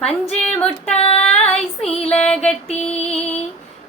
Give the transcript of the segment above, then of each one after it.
பஞ்சு முட்டாய் சீல கட்டி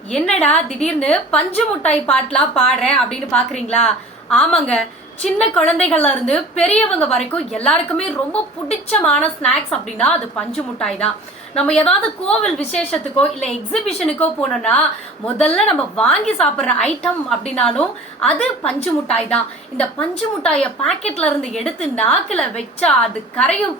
என்னடா திடீர்னு பஞ்சு முட்டாய் பாட்டுலாம் பாடுறேன் அப்படின்னு பாக்குறீங்களா? ஆமாங்க. சின்ன குழந்தைகள்ல இருந்து பெரியவங்க வரைக்கும் எல்லாருக்குமே ரொம்ப பிடிச்சமான ஸ்நாக்ஸ் அப்படின்னா அது பஞ்சு மிட்டாய் தான் நம்ம ஏதாவது கோவில் விசேஷத்துக்கோ இல்ல எக்ஸிபிஷனுக்கோ போனோம்னா முதல்ல நம்ம வாங்கி சாப்பிடுற ஐட்டம் அப்படின்னாலும் அது பஞ்சு மிட்டாய் தான் இந்த பஞ்சு மிட்டாய பாக்கெட்ல இருந்து எடுத்து நாக்குல வச்சா அது கரையும்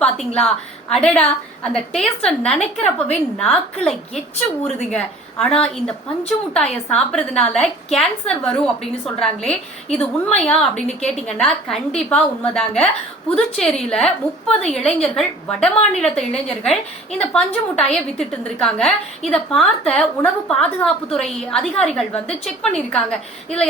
பாத்தீங்களா? அடடா அந்த டேஸ்ட நினைக்கிறப்பவே நாக்குல எச்சு ஊறுதுங்க. ஆனா இந்த பஞ்சு மிட்டாய சாப்பிடுறதுனால கேன்சர் வரும் அப்படின்னு சொல்றாங்களே இது உண்மையா அப்படின்னு கேட்டீங்கன்னா கண்டிப்பா உண்மைதாங்க. புதுச்சேரியில முப்பது இளைஞர்கள் வடமாநிலத்து இளைஞர்கள் இந்த பஞ்சு முட்டாயை வித்துட்டு இருந்திருக்காங்க. இத பார்த்த உணவு பாதுகாப்புத்துறை அதிகாரிகள் வந்து செக் பண்ணிருக்காங்க இதுல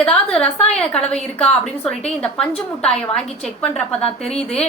ஏதாவது ரசாயன கலவை இருக்கா அப்படின்னு சொல்லிட்டு இந்த பஞ்சு முட்டாயை வாங்கி செக் பண்றப்பதான் தெரியுது.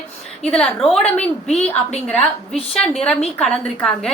இதுல ரோடமின் பி அப்படிங்கிற விஷ நிறமி கலந்திருக்காங்க.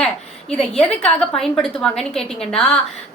இதை எதுக்காக பயன்படுத்துவாங்கன்னு கேட்டீங்கன்னா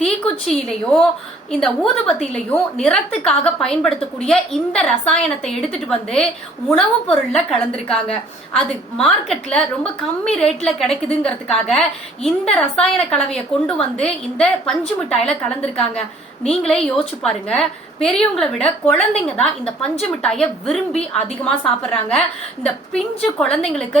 தீக்குச்சியிலையும் இந்த ஊதுபத்திலையும் நிறத்துக்காக பயன்படுத்தக்கூடிய இந்த ரசாயனத்தை எடுத்துட்டு வந்து உணவுப் பொருள்ல கலந்திருக்காங்க. அது மார்க்கெட்ல ரொம்ப கம்மி ரேட்ல கிடைக்குதுங்கிறதுக்காக இந்த ரசாயன கலவையை கொண்டு வந்து இந்த பஞ்சு மிட்டாயில கலந்திருக்காங்க. நீங்களே யோசிச்சு பாருங்க. பெரியவங்களை விட குழந்தைங்க தான் இந்த பஞ்சு மிட்டாயை விரும்பி அதிகமா சாப்பிடுறாங்க. இந்த பிஞ்சு குழந்தைங்களுக்கு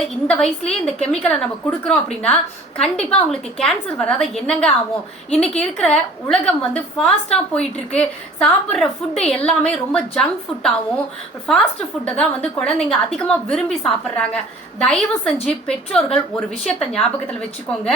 இந்த வயசுலயே இந்த கெமிக்கலை நம்ம கொடுக்கறோம் அப்படின்னா கண்டிப்பா அவங்களுக்கு கேன்சர் வராத என்னங்க ஆகும்? இன்னைக்கு இருக்கிற உலகம் வந்து ஃபாஸ்டா போயிட்டு இருக்கு. சாப்பிடுற ஃபுட்டு எல்லாமே ரொம்ப ஜங்க் ஃபுட்டாகவும் ஃபாஸ்ட் ஃபுட்டை தான் வந்து குழந்தைங்க அதிகமாக விரும்பி சாப்பிட்றாங்க. தயவு செஞ்சு பெற்றோர்கள் ஒரு விஷயத்த ஞாபகத்தில் வச்சுக்கோங்க.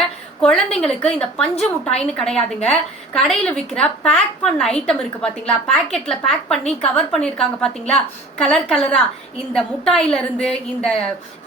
குழந்தைங்களுக்கு இந்த பஞ்சு முட்டாயின்னு கிடையாதுங்க. கடையில் விற்கிற பேக் பண்ண ஐட்டம் இருக்கு பார்த்தீங்களா பேக்கெட்டில் பேக் பண்ணி கவர் பண்ணியிருக்காங்க பார்த்தீங்களா கலர் கலரா இந்த முட்டாயில இருந்து இந்த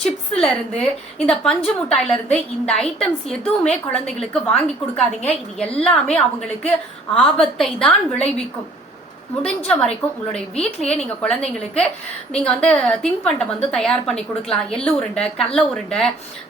சிப்ஸ்ல இருந்து இந்த பஞ்சு முட்டாயில இருந்து இந்த ஐட்டம்ஸ் எதுவுமே குழந்தைகளுக்கு வாங்கி கொடுக்காதீங்க. இது எல்லாமே அவங்களுக்கு ஆபத்தை தான் விளைவிக்கும். முடிஞ்ச வரைக்கும் உங்களுடைய வீட்லயே நீங்க குழந்தைங்களுக்கு நீங்க வந்து தின்பண்டம் வந்து தயார் பண்ணி கொடுக்கலாம். எள்ளு உருண்டை கடல உருண்டை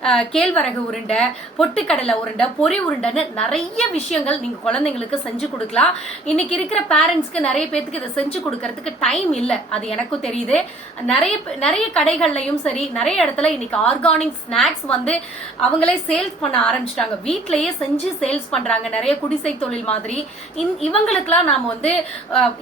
கேழ்வரகு உருண்டை பொட்டுக்கடலை உருண்டை பொரி உருண்டைன்னு நிறைய விஷயங்கள் நீங்க குழந்தைங்களுக்கு செஞ்சு கொடுக்கலாம். இன்னைக்கு இருக்கிற பேரண்ட்ஸ்க்கு நிறைய பேத்துக்கு இதை செஞ்சு கொடுக்கறதுக்கு டைம் இல்லை. அது எனக்கும் தெரியுது. நிறைய நிறைய கடைகள்லயும் சரி நிறைய இடத்துல இன்னைக்கு ஆர்கானிக் ஸ்நாக்ஸ் வந்து அவங்களே சேல்ஸ் பண்ண ஆரம்பிச்சிட்டாங்க. வீட்லயே செஞ்சு சேல்ஸ் பண்றாங்க. நிறைய குடிசை தொழில் மாதிரி. இந்- இவங்களுக்கெல்லாம் நாம வந்து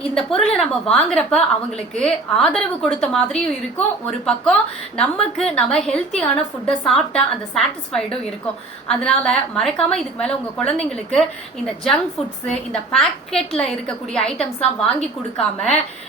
இந்த பொருளை நம்ம வாங்குறப்ப அவங்களுக்கு ஆதரவு கொடுத்த மாதிரியும் இருக்கும். ஒரு பக்கம் நமக்கு நம்ம ஹெல்த்தியான ஃபுட்டை சாப்பிட்டா அந்த சாட்டிஸ்ஃபைடும் இருக்கும். அதனால மறக்காம இதுக்கு மேல உங்க குழந்தைங்களுக்கு இந்த ஜங்க் ஃபுட்ஸ் இந்த பேக்கெட்ல இருக்கக்கூடிய ஐட்டம்ஸ்லாம் வாங்கி கொடுக்காம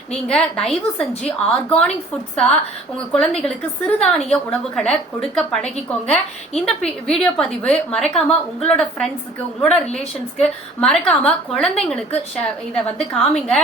நீங்க தயவு செஞ்சு ஆர்கானிக் ஃபுட்ஸா உங்க குழந்தைகளுக்கு சிறுதானிய உணவுகளை கொடுக்க பழகிக்கோங்க. இந்த வீடியோ பதிவு மறக்காம உங்களோட ஃப்ரெண்ட்ஸுக்கு உங்களோட ரிலேஷன்ஸ்க்கு மறக்காம குழந்தைங்களுக்கு ஷ- வந்து காமிங்க.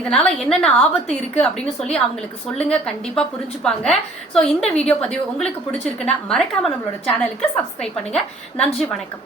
இதனால என்னென்ன ஆபத்து இருக்கு அப்படின்னு சொல்லி அவங்களுக்கு சொல்லுங்க கண்டிப்பா புரிஞ்சுப்பாங்க. சோ இந்த வீடியோ பதிவு உங்களுக்கு பிடிச்சிருக்குன்னா மறக்காம நம்மளோட சேனலுக்கு சப்ஸ்கிரைப் பண்ணுங்க. நன்றி வணக்கம்.